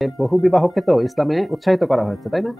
বহু বিবাহকে তো ইসলামে উৎসাহিত করা হয়েছে, তাই না?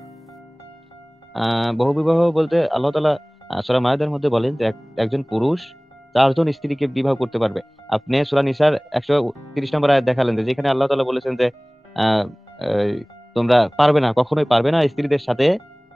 বহু বিবাহ বলতে আল্লাহ তালা সুরা মায়েদের মধ্যে বলেন যে একজন পুরুষ চারজন স্ত্রীকে বিবাহ করতে পারবে। আপনি সুরা নিসার একশো তিরিশ নম্বর আয়াত দেখালেন যে যেখানে আল্লাহ তালা বলেছেন যে তোমরা পারবে না, কখনোই পারবে না স্ত্রীদের সাথে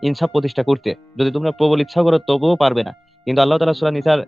ইনসাফ প্রতিষ্ঠা করতে। যদি তোমরা প্রবল ইচ্ছা করো, তবুও পারবে না। কিন্তু আল্লাহ তালা সুরা নিসার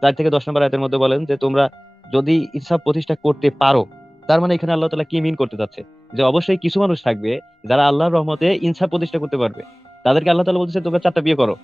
চার থেকে দশ নম্বর আয়াতের মধ্যে বলেন যে তোমরা যদি ইনসাফ প্রতিষ্ঠা করতে পারো তার মানে এখানে আল্লাহ তালা কি মিন করতে চাচ্ছে? যে অবশ্যই কিছু মানুষ থাকবে যারা আল্লাহর রহমতে ইনসাফ প্রতিষ্ঠা করতে পারবে। তাদেরকে আল্লাহ তালা বলতেছে তোমরা চারটা বিয়ে করো।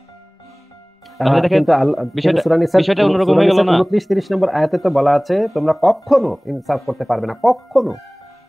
বিষয়টা অন্যরকম হয়ে গেল না? 29 30 নম্বর আয়াতে তো বলা আছে তোমরা কখনো ইনসাফ করতে পারবে না কখনো।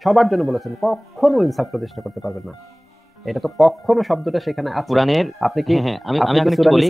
সবার জন্য বলেছেন কখনো ইনসাফ প্রতিষ্ঠা করতে পারবে না। এটা তো কখনো শব্দটা সেখানে আছে। কোরআনের আপনি কি হ্যাঁ, হ্যাঁ আমি আমি একটু বলি।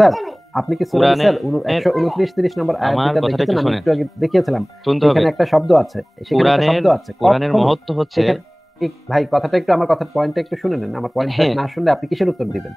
আপনি কি সূরা নিসার 129 30 নম্বর আয়াতটা দেখেছেন? আমি একটু আগে দেখিয়েছিলাম এখানে একটা শব্দ আছে। সেখানে একটা শব্দ আছে। কোরআনের মহত্ব হচ্ছে ভাই কথাটা একটু আমার কথার পয়েন্টটা একটু শুনে নেন। আমার পয়েন্টটা হ্যাঁ। না শুনলে আপনি কিসের উত্তর দিবেন?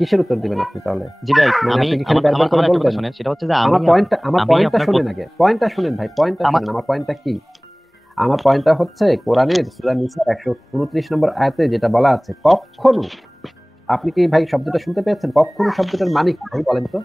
কিসের উত্তর দিবেন আপনি তাহলে? জি ভাই মানে আমি আমার কথা শুনেন। সেটা হচ্ছে যে আমার পয়েন্টটা আমার পয়েন্টটা শুনেন আগে। পয়েন্টটা শুনেন ভাই পয়েন্টটা শুনেন। আমার পয়েন্টটা কি? আমার পয়েন্টটা হচ্ছে কোরআনের সূরা নিসা 129 নম্বর আয়াতে যেটা বলা আছে কখনো আপনি কি ভাই শব্দটা শুনতে পেয়েছেন? কখনো শব্দটার মানে কি ভাই বলেন তো?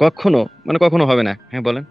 কখনো? মানে কখনো হবে না। হ্যাঁ বলেন।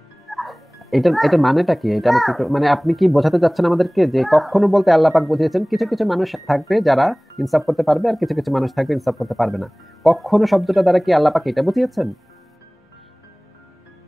এটা এটা মানেটা কি? এটা মানে আপনি কি বোঝাতে চাচ্ছেন আমাদেরকে যে কখনো বলতে আল্লাহ পাক বুঝিয়েছেন? কিছু কিছু মানুষ থাকবে যারা ইনসাফ করতে পারবে আর কিছু কিছু মানুষ থাকবে ইনসাফ করতে পারবে না। কখনো শব্দটা দ্বারা কি আল্লাহ পাক এটা বুঝিয়েছেন?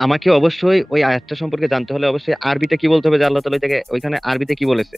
আমাকে অবশ্যই ওই আয়াতটা সম্পর্কে জানতে হলে অবশ্যই আরবিতে কি বলতে হবে যে আল্লাহ তাআলা থেকে ওইখানে আরবিতে কি বলেছে?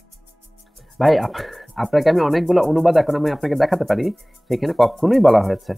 ভাই আপনাকে আমি অনেকগুলো অনুবাদ এখন আমি আপনাকে দেখাতে পারি সেখানে কখনোই বলা হয়েছে।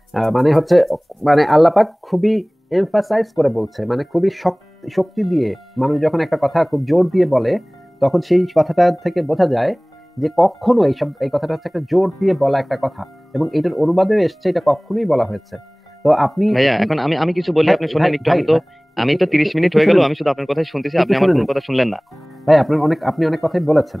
মানে হচ্ছে মানে আল্লাহ পাক খুবই এমফাসাইজ করে বলছে মানে খুবই শক্তি শক্তি দিয়ে মানুষ যখন একটা কথা খুব জোর দিয়ে বলে, তখন সেই কথাটা থেকে বোঝা যায় যে কখনো এইসব এই কথাটা হচ্ছে একটা জোর দিয়ে বলা একটা কথা। এবং এটার অনুবাদেও এসছে, এটা কখনোই বলা হয়েছে। তো আপনি ভাইয়া এখন আমি আমি কিছু বলি আপনি শুনেন একটু আমি তো আমি তো 30 মিনিট হয়ে গেল আমি শুধু আপনার কথাই শুনতেছি আপনি আমার কোনো কথা শুনলেন না। ভাই আপনি অনেক আপনি অনেক কথাই বলেছেন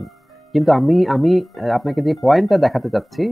কিন্তু আমি আমি আপনাকে যে পয়েন্টটা দেখাতে চাচ্ছি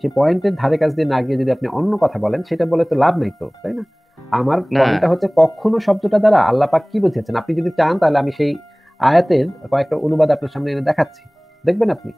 সেই পয়েন্টের ধারে কাছ দিয়ে না গিয়ে যদি আপনি অন্য কথা বলেন সেটা বলে তো লাভ নাই তো তাই না? আমার পয়েন্টটা হচ্ছে কখনো শব্দটা দ্বারা আল্লাহ পাক কি বুঝিয়েছেন? আপনি যদি চান তাহলে আমি সেই আয়াতের কয়েকটা অনুবাদ আপনার সামনে এনে দেখাচ্ছি। দেখবেন আপনি।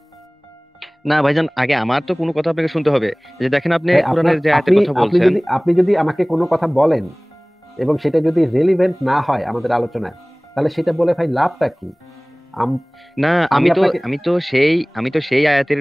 না ভাইজান আগে আমার তো কোনো কথা আপনাকে শুনতে হবে। যে দেখেন আপনি কোরআনের যে আয়াতের কথা বলছেন। আপনি যদি আপনি যদি আমাকে কোনো কথা বলেন এবং সেটা যদি রেলিভেন্ট না হয় আমাদের আলোচনায় তাহলে সেটা বলে ভাই লাভটা কি? না আমি তো আমি তো সেই আমি তো সেই আয়াতের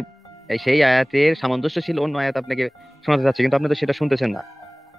সেই আয়াতের সামঞ্জস্যশীল অন্য আয়াত আপনাকে শোনাতে চাচ্ছি কিন্তু আপনি তো সেটা শুনতেছেন না।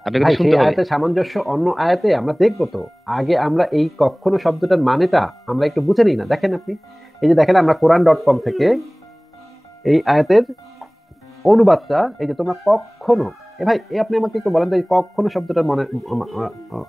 আপনাকে শুনতে হবে। আয়াতে সামঞ্জস্য অন্য আয়াতে আমরা দেখব তো। আগে আমরা এই কখনো শব্দটার মানেটা আমরা একটু বুঝে নিই না। দেখেন আপনি? এই যে দেখেন আমরা কোরআন ডট কম থেকে এই আয়াতের অনুবাদটা এই যে তোমরা কখনো এ ভাই এই আপনি আমাকে একটু বলেন তো এই কখনো শব্দটার মানে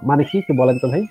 মানে কি একটু বলেন তো ভাই।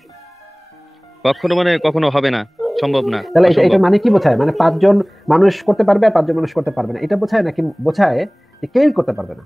কখনো মানে কখনো হবে না সম্ভব না তাহলে এটা মানে কি বোঝায়? মানে পাঁচজন মানুষ করতে পারবে আর পাঁচজন মানুষ করতে পারবে না। এটা বোঝায় নাকি বোঝায় যে কেউই করতে পারবে না?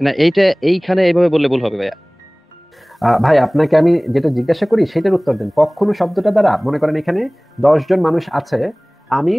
না এইটা এইখানে এইভাবে বললে ভুল হবে ভাইয়া। ভাই আপনাকে আমি যেটা জিজ্ঞাসা করি সেটার উত্তর দেন। কখনো শব্দটা দ্বারা মনে করেন এখানে দশ জন মানুষ আছে আমি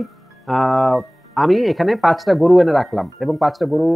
আমি এখানে পাঁচটা গরু এনে রাখলাম এবং পাঁচটা গরু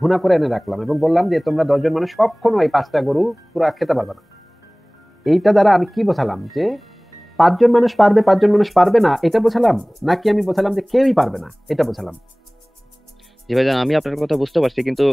ভুনা করে এনে রাখলাম এবং বললাম যে তোমরা দশজন মানুষ কখনো এই পাঁচটা গরু পুরো খেতে পারবে না। এইটা দ্বারা আমি কি বোঝালাম যে পাঁচজন মানুষ পারবে পাঁচজন মানুষ পারবে না এটা বোঝালাম? নাকি আমি বোঝালাম যে কেউই পারবে না? এটা বোঝালাম। জি ভাইজান আমি আপনার কথা বুঝতে পারছি কিন্তু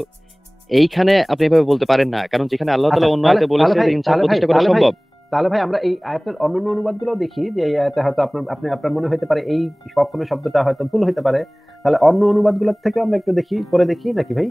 এইখানে আপনি এভাবে বলতে পারেন না কারণ যেখানে আল্লাহ তাআলা আচ্ছা, অন্য আয়াতে বলেছে যে প্রতিষ্ঠা করা সম্ভব। তাহলে ভাই আমরা এই আয়াতের অন্যান্য অনুবাদগুলো দেখি যে এই আয়াতে হয়তো আপনার আপনি আপনার মনে হতে পারে এই কখনো শব্দটা হয়তো ভুল হতে পারে। তাহলে অন্য অনুবাদগুলোর থেকে আমরা একটু দেখি করে দেখি নাকি ভাই?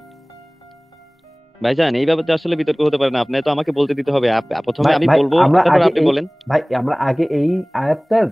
ভাইজান এই ব্যাপারে আসলে বিতর্ক হতে পারে না। আপনি তো আমাকে বলতে দিতে হবে। প্রথমে আমি বলব তারপর আপনি বলেন। ভাই আমরা আগে এই আয়াতটার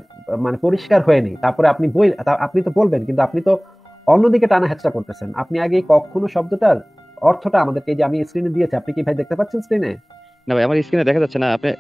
মানে পরিষ্কার হয়ে নেই। তারপরে আপনি বই আপনি তো বলবেন কিন্তু আপনি তো অন্যদিকে টানা হেঁচড়া করতেছেন। আপনি আগে কখনো শব্দটার অর্থটা আমাদেরকে যে আমি স্ক্রিনে দিয়েছি আপনি কি ভাই দেখতে পাচ্ছেন স্ক্রিনে না ভাই, আমার স্ক্রিনে দেখা যাচ্ছে না, আপনি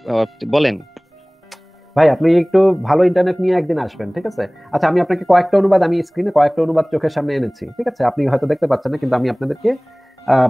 বলেন। ভাই, আপনি একটু ভালো ইন্টারনেট নিয়ে একদিন আসবেন, ঠিক আছে? আচ্ছা আমি আপনাকে কয়েকটা অনুবাদ, আমি স্ক্রিনে কয়েকটা অনুবাদ চোখের সামনে এনেছি, ঠিক আছে? আপনি হয়তো দেখতে পাচ্ছেন না, কিন্তু আমি আপনাদেরকে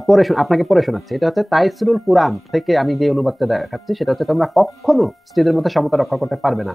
পড়ে আপনাকে পড়ে শোনাচ্ছি। এটা হচ্ছে তাইসরুল কুরআন থেকে আমি যে অনুবাদটা দেখাচ্ছি, সেটা হচ্ছে তোমরা কখনো স্ত্রীদের মধ্যে সমতা রক্ষা করতে পারবে না।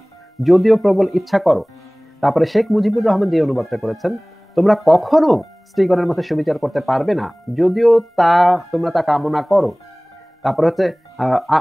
যদিও প্রবল ইচ্ছা করো। তারপরে শেখ মুজিবুর রহমান যে অনুবাদটা করেছেন, তোমরা কখনো স্ত্রীগণের মধ্যে সুবিচার করতে পারবে না। যদিও তা, তোমরা তা কামনা করো তারপর হচ্ছে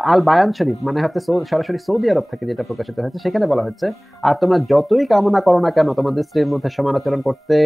আল বায়ান শরীফ মানে হচ্ছে সরাসরি সৌদি আরব থেকে যেটা প্রকাশিত হয়েছে সেখানে বলা হচ্ছে আর তোমরা যতই কামনা করো না কেন তোমাদের স্ত্রীর মধ্যে সমান আচরণ করতে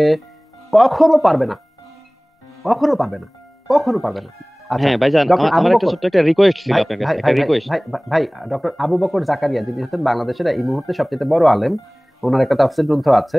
কখনো পারবে না। কখনো পারবে না। কখনো পারবে না। হ্যাঁ ভাইজান আমার একটা ছোট্ট একটা রিকোয়েস্ট ছিল ভাই আপনার কাছে একটা ভাই ভাই রিকোয়েস্ট ভাই ভাই- ভাই ডক্টর আবু বকর জাকারিয়া যিনি হচ্ছেন বাংলাদেশের এই মুহূর্তে সবচেয়ে বড় আলেম ওনার একটা তাফসির গ্রন্থ আছে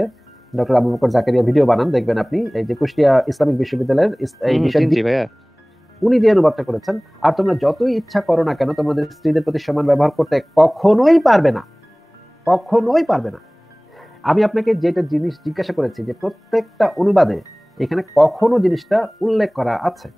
ডক্টর আবু বকর জাকারিয়া ভিডিও বানান দেখবেন আপনি এই যে কুষ্টিয়া ইসলামিক বিশ্ববিদ্যালয়ের এই বিষয় উনি যে অনুবাদটা করেছেন। আর তোমরা যতই ইচ্ছা করো না কেন, তোমাদের স্ত্রীদের প্রতি সমান ব্যবহার করতে কখনোই পারবে না। কখনোই পারবে না। আমি আপনাকে যেটা জিনিস জিজ্ঞাসা করেছি যে প্রত্যেকটা অনুবাদে এখানে কখনো জিনিসটা উল্লেখ করা আছে।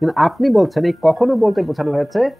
কিন্তু আপনি বলছেন, এই কখনো বলতে বোঝানো হয়েছে,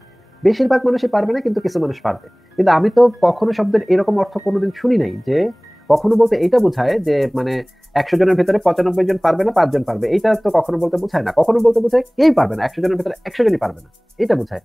বেশিরভাগ মানুষই পারবে না, কিন্তু কিছু মানুষ পারবে। কিন্তু আমি তো কখনো শব্দের এরকম অর্থ কোনোদিন শুনি নাই যে কখনো বলতে এটা বোঝায় যে মানে একশো জনের ভিতরে পঁচানব্বই জন পারবে না পাঁচজন পারবে। এটা তো কখনো বলতে বোঝায় না। কখনো বলতে বোঝায় কেই পারবে না। একশো জনের ভিতরে একশো জনই পারবে না। এটা বোঝায়।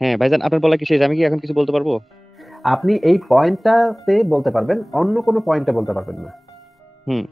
হ্যাঁ ভাইজান আপনার বলা কি শেষ? আমি কি এখন কিছু বলতে পারব? আপনি এই পয়েন্টটাতে বলতে পারবেন অন্য কোনো পয়েন্টে বলতে পারবেন না। হুম।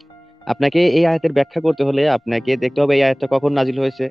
আপনাকে এই আয়াতের ব্যাখ্যা করতে হলে আপনাকে দেখতে হবে এই আয়াতটা কখন নাজিল হয়েছে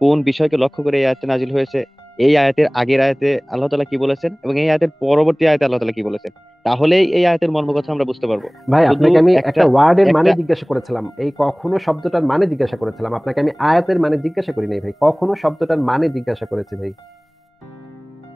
কোন বিষয়কে লক্ষ্য করে এই আয়াতটা নাজিল হয়েছে। এই আয়াতের আগের আয়াতে আল্লাহ তালা কি বলেছেন এবং এই আয়াতের পরবর্তী আয়াতে আল্লাহ তাআলা কি বলেছেন? তাহলেই এই আয়াতের মর্ম কথা আমরা বুঝতে পারব। ভাই আপনাকে আমি একটা- ওয়ার্ডের মানে জিজ্ঞাসা করেছিলাম। এই কখনো শব্দটার মানে জিজ্ঞাসা করেছিলাম। আপনাকে আমি আয়াতের মানে জিজ্ঞাসা করি নাই ভাই। কখনো শব্দটার মানে জিজ্ঞাসা করেছি ভাই?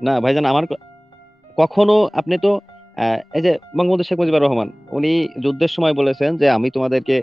না ভাইজান আমার কখনো আপনি তো আহ, এই যে বঙ্গবন্ধু শেখ মুজিবুর রহমান উনি যুদ্ধের সময় বলেছেন যে আমি তোমাদেরকে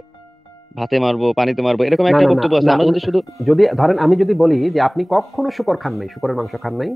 ভাতে মারবো পানিতে মারবো এরকম একটা বক্তব্য আছে। আমরা যদি শুধু যদি ধরেন আমি যদি বলি যে আপনি কখনো শুকর খান নাই শুকরের মাংস খান নাই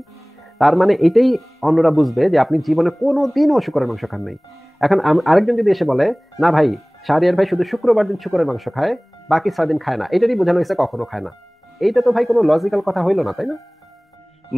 তার মানে এটাই অন্যরা বুঝবে যে আপনি জীবনে কোনো দিনও শুকরের মাংস খান নাই। এখন আরেকজন যদি এসে বলে না ভাই শাহরিয়ার ভাই শুধু শুক্রবার দিন শুকরের মাংস খায় বাকি ছয় দিন খায় না। এটারই বোঝানো হয়েছে কখনো খায় না। এইটা তো ভাই কোনো লজিক্যাল কথা হইল না তাই না?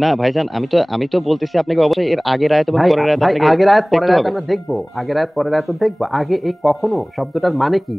না ভাইজান আমি তো আমি তো বলতেছি আপনাকে অবশ্যই এর আগের আয়াত এবং পরের আয়াত আপনাকে আগের আয়াত পরের আয়াত আমরা দেখব আগের আয়াত পরের আয়াত দেখব। আগে এই কখনো শব্দটার মানে কি?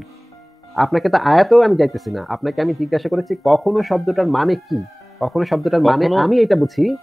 আপনাকে তো আয়াতেও আমি যাইতেছি না। আপনাকে আমি জিজ্ঞাসা করেছি কখনো শব্দটার মানে কি? কখনো শব্দটার মানে আমি এটা বুঝি?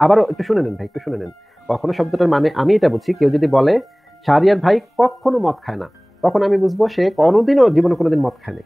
আবারও একটু শুনে নেন ভাই একটু শুনে নেন। কখনো শব্দটার মানে আমি এটা বুঝি? কেউ যদি বলে শাহরিয়ার ভাই কখনো মদ খায় না। তখন আমি বুঝব সে কোনোদিনও জীবনে কোনোদিন মদ খায় নাই।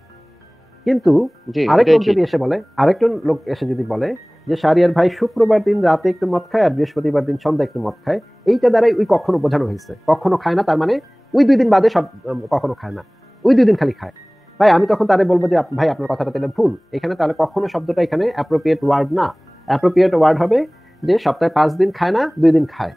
কিন্তু জি আরেক এটাই লোক ঠিক। যদি এসে বলে আরেকজন লোক এসে যদি বলে যে শাহরিয়ার ভাই শুক্রবার দিন রাতে একটু মদ খায় আর বৃহস্পতিবার দিন সন্ধ্যা একটু মদ খায় এইটা দ্বারাই ওই কখনো বোঝানো হয়েছে। কখনো খায় না তার মানে ওই দুই দিন বাদে সব কখনো খায় না। ওই দুই দিন খালি খায়। ভাই আমি তখন তারে বলব যে ভাই আপনার কথাটা তাহলে ভুল। এখানে তাহলে কখনো শব্দটা এখানে অ্যাপ্রোপ্রিয়েট ওয়ার্ড না। অ্যাপ্রোপ্রিয়েট ওয়ার্ড হবে যে সপ্তাহে পাঁচ দিন খায় না দুই দিন খায়।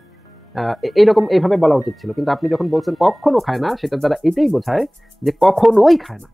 এইরকম এইভাবে বলা উচিত ছিল। কিন্তু আপনি যখন বলছেন কখনো খায় না সেটা দ্বারা এটাই বোঝায় যে কখনোই খায় না।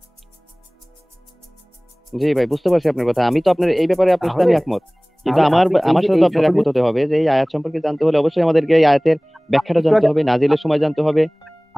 জি ভাই বুঝতে পারছি আপনার কথা। আমি তো আপনার এই ব্যাপারে আপনার সাথে আমি একমত। কিন্তু আমার আমার সাথে তো আপনার একমত হতে হবে যে এই আয়াত সম্পর্কে জানতে হলে অবশ্যই আমাদেরকে এই আয়াতের ব্যাখ্যাটা জানতে হবে নাজিলের সময় জানতে হবে।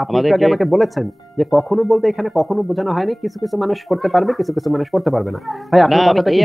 আপনি আগে আমাকে বলেছেন যে কখনো বলতে এখানে কখনো বোঝানো হয়নি কিছু কিছু মানুষ করতে পারবে কিছু কিছু মানুষ করতে পারবে না। ভাই আপনার কথাটা কি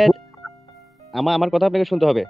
আমার আমার কথা আপনাকে শুনতে হবে।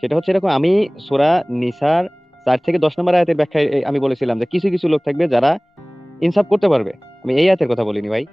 সেটা হচ্ছে এরকম আমি সূরা নিসার চার থেকে দশ নম্বর আয়াতের ব্যাখ্যায় আমি বলেছিলাম যে কিছু কিছু লোক থাকবে যারা ইনসাফ করতে পারবে। আমি এই আয়াতের কথা বলিনি ভাই।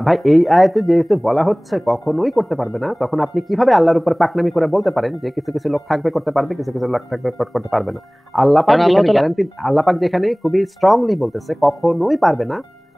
ভাই এই আয়াতে যেহেতু বলা হচ্ছে কখনোই করতে পারবে না তখন আপনি কীভাবে আল্লাহর উপর পাকনামি করে বলতে পারেন যে কিছু কিছু লোক থাকবে করতে পারবে কিছু কিছু লোক থাকবে করতে পারবে না? আল্লাহ পাক যেখানে গ্যারান্টি আল্লাহ পাক যেখানে খুবই স্ট্রংলি বলতেছে কখনোই পারবে না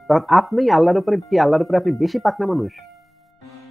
তখন আপনি আল্লাহর উপরে কি আল্লাহর উপরে আপনি বেশি পাকনা মানুষ?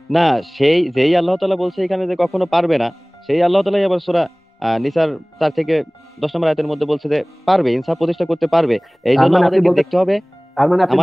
না সেই যেই আল্লাহ তাআলা বলছে এখানে যে কখনো পারবে না সেই আল্লাহ তাআলাই আবার সূরা আহ, নিসার চার থেকে দশ নম্বর আয়াতের মধ্যে বলছে যে পারবে ইনসাফ প্রতিষ্ঠা করতে পারবে। এই জন্য আমাদেরকে দেখতে হবে তার মানে আপনি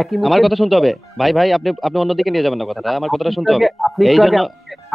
একই আমার কথা শুনতে হবে। ভাই ভাই আপনি আপনি অন্যদিকে নিয়ে যাবেন না কথাটা। আমার কথাটা শুনতে হবে।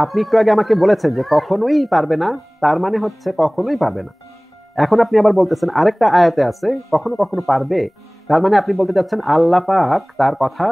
আপনি একটু আগে আমাকে বলেছেন যে কখনোই পারবে না তার মানে হচ্ছে কখনোই না। এখন আপনি আবার বলতেছেন আরেকটা আয়াতে আছে কখনো কখনো পারবে। তার মানে আপনি বলতে চাচ্ছেন আল্লাহ পাক তার কথা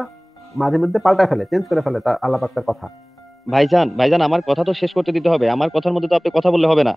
মাঝে মধ্যে পাল্টা ফেলে চেঞ্জ করে ফেলে তার আল্লাহ পাক তার কথা। ভাইজান ভাইজান আমার কথা তো শেষ করতে দিতে হবে। আমার কথার মধ্যে তো আপনি কথা বললে হবে না।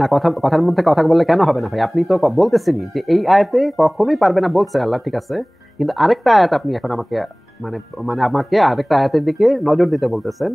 না, কথা, কথার মধ্যে কথা বললে কেন হবে না ভাই? আপনি তো বলতেছেনই যে এই আয়াতে কখনোই পারবে না বলছে আল্লাহ, ঠিক আছে? কিন্তু আরেকটা আয়াত আপনি এখন আমাকে মানে মানে আমাকে আরেকটা আয়াতের দিকে নজর দিতে বলতেছেন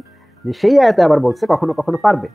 যে সেই আয়াতে আবার বলছে কখনো কখনো পারবে।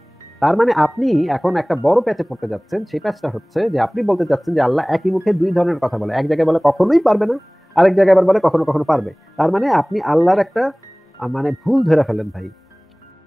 তার মানে আপনি এখন একটা বড় প্যাচে পড়তে যাচ্ছেন, সেই প্যাচটা হচ্ছে যে আপনি বলতে চাচ্ছেন যে আল্লাহ একই মুখে দুই ধরনের কথা বলে। এক জায়গায় বলে কখনোই পারবে না, আরেক জায়গায় আবার বলে কখনো কখনো পারবে। তার মানে আপনি আল্লাহর একটা মানে ভুল ধরে ফেলেন ভাই।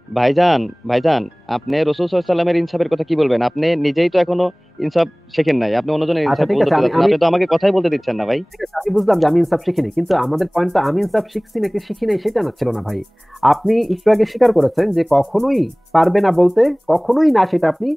ভাইজান ভাইজান আপনি রসুল সাল্লামের ইনসাফের কথা কি বলবেন? আপনি নিজেই তো এখনও ইনসাফ শেখেন নাই। আপনি অন্যজনের আচ্ছা, ইনসাফ বলতে আপনি তো আমাকে কথাই বলতে দিচ্ছেন না ভাই। আমি বুঝলাম যে আমি ইনসাফ শিখিনি কিন্তু আমাদের পয়েন্ট তো আমি ইনসাফ শিখছি নাকি শিখি নাই সেটা না ছিল না ভাই। আপনি একটু আগে স্বীকার করেছেন যে কখনোই পারবে না বলতে কখনোই না সেটা আপনি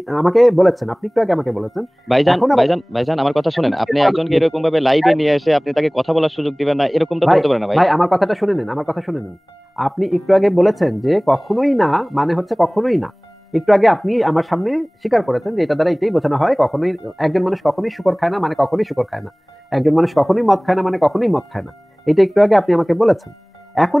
আমাকে বলেছেন আপনি একটু আগে আমাকে বলেছেন? ভাইজান ভাইজান ভাইজান আমার কথা শুনেন আপনি একজনকে এরকম ভাবে লাইভে নিয়ে এসে আপনি তাকে কথা বলার সুযোগ দিবেন না এরকম তো বলতে পারেন না ভাই। ভাই আমার কথাটা শুনে নেন আমার কথা শুনে নেন। আপনি একটু আগে বলেছেন যে কখনোই না মানে হচ্ছে কখনোই না। একটু আগে আপনি আমার সামনে স্বীকার করেছেন যে এটা দ্বারা এটাই বোঝানো হয় কখনোই একজন মানুষ কখনোই শুকর খায় না মানে কখনোই শুকর খায় না। একজন মানুষ কখনোই মদ খায় না মানে কখনোই মদ খায় না। এটা একটু আগে আপনি আমাকে বলেছেন। এখন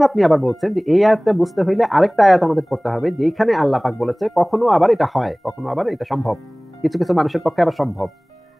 আপনি আবার বলছেন যে এই আয়াতটা বুঝতে হইলে আরেকটা আয়াত আমাদের পড়তে হবে যেখানে আল্লাহ পাক বলেছে, কখনো আবার এটা হয়, কখনো আবার এটা সম্ভব। কিছু কিছু মানুষের পক্ষে আবার সম্ভব।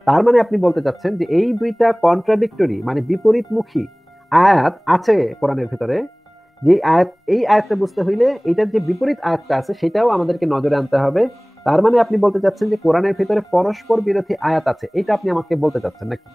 তার মানে আপনি বলতে চাচ্ছেন যে এই দুইটা কন্ট্রাডিক্টরি মানে বিপরীতমুখী আয়াত আছে কোরআনের ভিতরে, যে আয়াত, এই আয়াতটা বুঝতে হইলে এটার যে বিপরীত আয়াতটা আছে, সেটাও আমাদেরকে নজরে আনতে হবে। তার মানে আপনি বলতে চাচ্ছেন যে কোরআনের ভিতরে পরস্পর বিরোধী আয়াত আছে, এটা আপনি আমাকে বলতে চাচ্ছেন নাকি?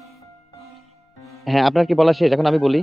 হ্যাঁ আপনার কি বলা শেষ? এখন আমি বলি।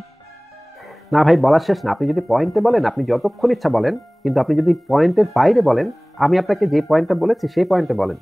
না ভাই বলা শেষ না। আপনি যদি পয়েন্টে বলেন আপনি যতক্ষণ ইচ্ছা বলেন কিন্তু আপনি যদি পয়েন্টের বাইরে বলেন আমি আপনাকে যে পয়েন্টটা বলেছি সেই পয়েন্টে বলেন।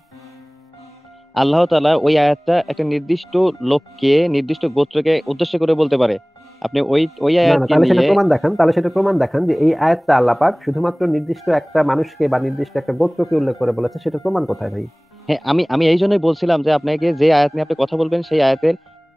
আল্লাহ তাআলা ওই আয়াতটা একটা নির্দিষ্ট লোককে নির্দিষ্ট গোত্রকে উদ্দেশ্য করে বলতে পারে। আপনি ওই ওই আয়াতকে তাহলে সেটা প্রমাণ দেখান তাহলে সেটা প্রমাণ দেখান যে এই আয়াতটা আল্লাহ পাক শুধুমাত্র নির্দিষ্ট একটা মানুষকে বা নির্দিষ্ট একটা গোত্রকে উল্লেখ করে বলেছে সেটা প্রমাণ কোথায় ভাই? হ্যাঁ আমি আমি এই জন্যই বলছিলাম যে আপনাকে যে আয়াত নিয়ে আপনি কথা বলবেন সেই আয়াতের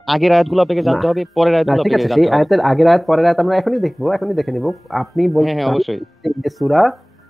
আগের আয়াতগুলো আপনাকে জানতে হবে পরের আয়াতগুলো ঠিক আছে সেই আয়াতের আগের আয়াত পরের আয়াত আমরা এখনই দেখব এখনই দেখে নিব। আপনি হ্যাঁ বলছেন হ্যাঁ অবশ্যই। যে সূরা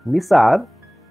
নিসার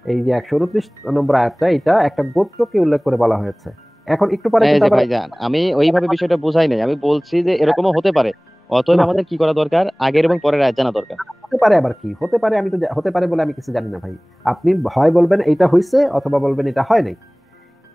এই যে একশো উনত্রিশ নম্বর আয়াতটা এটা একটা গোত্রকে উল্লেখ করে বলা হয়েছে। এখন একটু পরে কিন্তু যে আবার আমি ওইভাবে বিষয়টা বুঝাই নাই। আমি বলছি যে এরকমও হতে পারে। অতএব। আমাদের কি করা দরকার? আগের এবং পরের আয়াত জানা দরকার। হতে পারে আবার কি? হতে পারে আমি তো হতে পারে বলে আমি কিছু জানি না ভাই। আপনি হয় বলবেন এইটা হয়েছে অথবা বলবেন এটা হয় নাই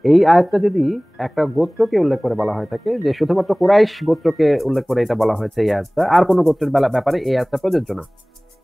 এই আয়াতটা যদি একটা গোত্রকে উল্লেখ করে বলা হয় থাকে যে শুধুমাত্র কুরাইশ গোত্রকে উল্লেখ করে এটা বলা হয়েছে এই আয়াতটা আর কোনো গোত্রের ব্যাপারে এই আয়াতটা প্রযোজ্য না।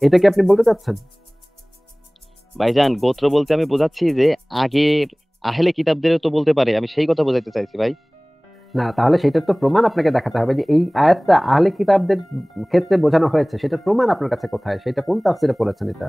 এটা কি আপনি বলতে চাচ্ছেন? ভাইজান গোত্র বলতে আমি বোঝাচ্ছি যে আগের আহলে কিতাবদের তো বলতে পারে আমি সেই কথা বোঝাইতে চাইছি ভাই। না তাহলে সেটার তো প্রমাণ আপনাকে দেখাতে হবে যে এই আয়াতটা আহলে কিতাবদের ক্ষেত্রে বোঝানো হয়েছে সেটা প্রমাণ আপনার কাছে কোথায়? সেটা কোন তাফসিরে পড়েছেন এটা?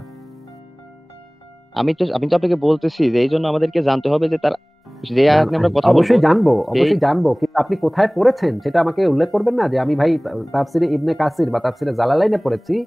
আমি তো আমি তো আপনাকে বলতেছি যে এই জন্য আমাদেরকে জানতে হবে যে তার যে আমরা কথা অবশ্যই জানব অবশ্যই জানব। কিন্তু আপনি কোথায় পড়েছেন সেটা আমাকে উল্লেখ করবেন না যে আমি ভাই তাফসিরে ইবনে কাসির বা তাফসিরে জালালাইনে পড়েছি।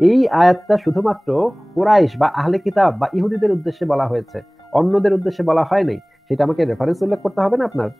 এই আয়াতটা শুধুমাত্র কোরাইশ বা আহলে কিতাব বা ইহুদিদের উদ্দেশ্যে বলা হয়েছে। অন্যদের উদ্দেশ্যে বলা হয় নাই। সেটা আমাকে রেফারেন্স উল্লেখ করতে হবে না আপনার?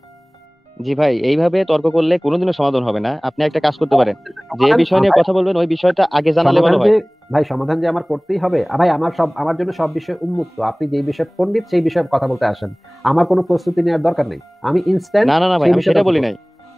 জি ভাই এইভাবে তর্ক করলে কোনোদিনও সমাধান হবে না। আপনি একটা কাজ করতে পারেন। যে বিষয় নিয়ে কথা বলবেন ওই বিষয়টা আগে জানালে ভালো হয়। ভাই সমাধান যে আমার করতেই হবে। ভাই আমার সব আমার জন্য সব বিষয় উন্মুক্ত। আপনি যে বিষয়ে পণ্ডিত সেই বিষয়ে কথা বলতে আসেন। আমার কোনো প্রস্তুতি নেওয়ার দরকার নেই। আমি ইনস্ট্যান্ট না না না ভাই আমি সেটা বলি নাই।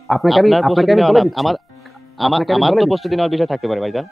আপনাকে আমি আপনাকে আমি বলে দিচ্ছি। আমার আমার আমার তো প্রস্তুতি নেওয়ার বিষয় থাকতে পারে ভাইজান।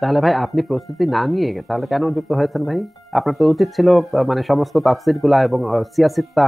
তাহলে ভাই আপনি প্রস্তুতি না নিয়ে তাহলে কেন যুক্ত হয়েছেন ভাই? আপনার তো উচিত ছিল মানে সমস্ত তাফসিরগুলা এবং সিয়াসিত্তা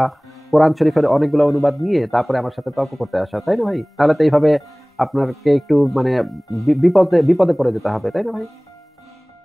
কোরআন শরীফের অনেকগুলো অনুবাদ নিয়ে তারপরে আমার সাথে তর্ক করতে আসা তাই না ভাই? তাহলে তো এইভাবে আপনাকে একটু মানে বিপদে বিপদে পড়ে যেতে হবে তাই না ভাই?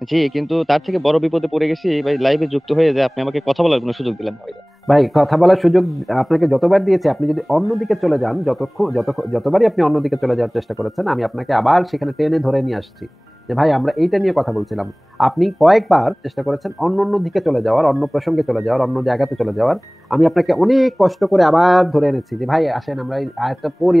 জি কিন্তু তার থেকে বড় বিপদে পড়ে গেছি ভাই লাইভে যুক্ত হয়ে যে আপনি আমাকে কথা বলার কোনো সুযোগ দিলেন ভাইজান ভাই। কথা বলার সুযোগ আপনাকে যতবার দিয়েছি আপনি যদি অন্যদিকে চলে যান যতক্ষণ যত যতবারই আপনি অন্যদিকে চলে যাওয়ার চেষ্টা করেছেন আমি আপনাকে আবার সেখানে টেনে ধরে নিয়ে আসছি। যে ভাই, আমরা এইটা নিয়ে কথা বলছিলাম। আপনি কয়েকবার চেষ্টা করেছেন অন্য অন্য দিকে চলে যাওয়ার, অন্য প্রসঙ্গে চলে যাওয়ার, অন্য জায়গাতে চলে যাওয়ার। আমি আপনাকে অনেক কষ্ট করে আবার ধরে এনেছি যে, ভাই, আসেন, আমরা এই আয়াতটা পড়ি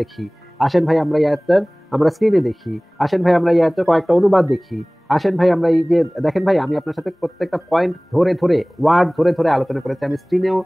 দেখি। আসেন ভাই, আমরা এই আয়াতটার আমরা স্ক্রিনে দেখি। আসেন ভাই, আমরা এই আয়াতটার কয়েকটা অনুবাদ দেখি। আসেন ভাই, আমরা এই যে, দেখেন ভাই, আমি আপনার সাথে প্রত্যেকটা পয়েন্ট ধরে ধরে ওয়ার্ড ধরে ধরে আলোচনা করেছি। আমি স্ক্রিনেও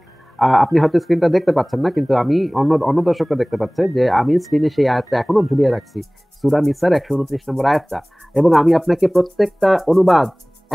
আপনি হয়তো স্ক্রিনটা দেখতে পাচ্ছেন না, কিন্তু আমি অন্য অন্য দর্শকরা দেখতে পাচ্ছে যে, আমি স্ক্রিনে সেই আয়াতটা এখনও ঝুলিয়ে রাখছি। সুরা নিসার একশো উনত্রিশ নম্বর আয়াতটা। এবং আমি আপনাকে প্রত্যেকটা অনুবাদ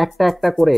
একটা একটা করে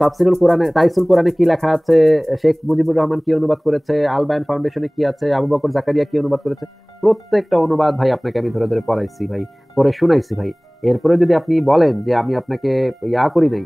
তাফসিরুল কোরআনে, তাইসুল কোরআনে কি লেখা আছে, শেখ মুজিবুর রহমান কি অনুবাদ করেছে, আলবায়ন ফাউন্ডেশনে কি আছে, আবু বকর জাকারিয়া কি অনুবাদ করেছে, প্রত্যেকটা অনুবাদ ভাই আপনাকে আমি ধরে ধরে পড়াইছি ভাই, পড়ে শুনাইছি ভাই। এরপরে যদি আপনি বলেন যে আমি আপনাকে ইয়া করি নাই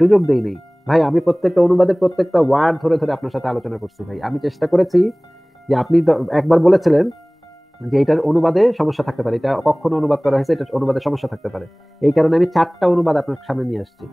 সুযোগ দেই নাই, ভাই আমি প্রত্যেকটা অনুবাদের প্রত্যেকটা ওয়ার্ড ধরে ধরে আপনার সাথে আলোচনা করছি ভাই। আমি চেষ্টা করেছি যে আপনি একবার বলেছিলেন যে এটার অনুবাদে সমস্যা থাকতে পারে, এটা কখনো অনুবাদ করা হয়েছে এটা অনুবাদে সমস্যা থাকতে পারে। এই কারণে আমি চারটা অনুবাদ আপনার সামনে নিয়ে আসছি।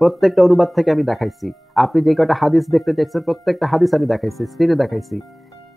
প্রত্যেকটা অনুবাদ থেকে আমি দেখাইছি। আপনি যে কয়টা হাদিস দেখতে চাইছেন, প্রত্যেকটা হাদিস আমি দেখাইছি স্ক্রিনে দেখাইছি।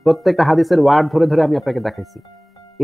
প্রত্যেকটা হাদিসের ওয়ার্ড ধরে ধরে আমি আপনাকে দেখাইছি।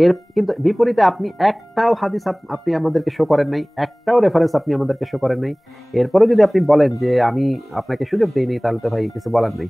এর কিন্তু বিপরীতে আপনি একটাও হাদিস আপনি আমাদেরকে শো করেন নাই, একটাও রেফারেন্স আপনি আমাদেরকে শো করেন নাই। এরপরে যদি আপনি বলেন যে আমি আপনাকে সুযোগ দিইনি তাহলে তো ভাই কিছু বলার নেই।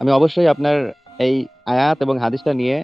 আমি অবশ্যই আপনার এই আয়াত এবং হাদিসটা নিয়ে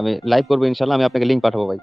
আমি লাইভ করব ইনশাল্লাহ আমি আপনাকে লিংক পাঠাবো ভাই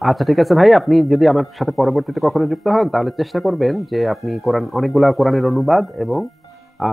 আচ্ছা ঠিক আছে ভাই আপনি যদি আমার সাথে পরবর্তীতে কখনো যুক্ত হন তাহলে চেষ্টা করবেন যে আপনি কোরআন অনেকগুলা কোরআনের অনুবাদ এবং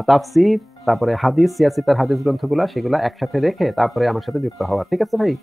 তাফসির তারপরে হাদিস সিয়াসিতার হাদিস গ্রন্থগুলা সেগুলা একসাথে রেখে তারপরে আমার সাথে যুক্ত হওয়া। ঠিক আছে ভাই?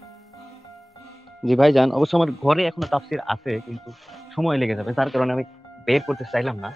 জি ভাই যান অবশ্য আমার ঘরে এখনও তাফসির আছে কিন্তু সময় লেগে যাবে তার কারণে আমি বের করতে চাইলাম না।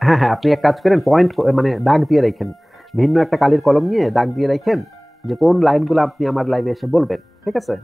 হ্যাঁ হ্যাঁ আপনি এক কাজ করেন পয়েন্ট মানে দাগ দিয়ে রাখেন। ভিন্ন একটা কালির কলম নিয়ে দাগ দিয়ে রাখেন যে কোন লাইনগুলো আপনি আমার লাইভে এসে বলবেন ঠিক আছে?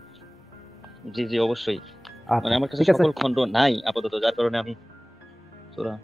জি জি অবশ্যই। আচ্ছা, মানে আমার কাছে সকল খণ্ড নাই আপাতত যার কারণে আমি সূরা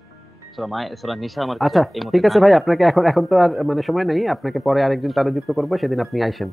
সূরা মায় সূরা নিসা আমার আচ্ছা ঠিক আছে ভাই আপনাকে এখন এখন তো আর মানে সময় নেই আপনাকে পরে আরেকদিন তারও যুক্ত করব সেদিন আপনি আইসেন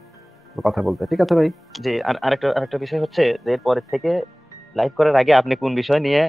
কথা বলতে ঠিক আছে ভাই? জি আর আরেকটা আরেকটা বিষয় হচ্ছে যে এরপরের থেকে লাইভ করার আগে আপনি কোন বিষয় নিয়ে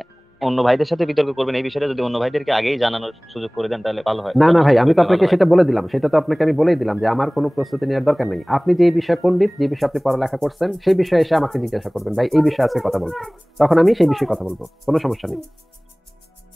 অন্য ভাইদের সাথে বিতর্ক করবেন এই বিষয়টা যদি অন্য ভাইদেরকে আগেই জানানোর সুযোগ করে দেন তাহলে ভালো হয়। না না ভাই আমি তো আপনাকে সেটা বলে দিলাম সেটা তো আপনাকে আমি বলেই দিলাম যে আমার কোনো প্রস্তুতি নেওয়ার দরকার নেই। আপনি যে বিষয়ে পণ্ডিত যে বিষয়ে আপনি পড়ালেখা করছেন সেই বিষয়ে এসে আমাকে জিজ্ঞাসা করবেন ভাই এই বিষয়ে আজকে কথা বলব। তখন আমি সেই বিষয়ে কথা বলব কোনো সমস্যা নেই।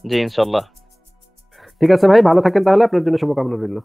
জি ইনশাল্লাহ ঠিক আছে ভাই ভালো থাকেন তাহলে আপনার জন্য শুভকামনা রইল।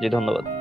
জি ধন্যবাদ।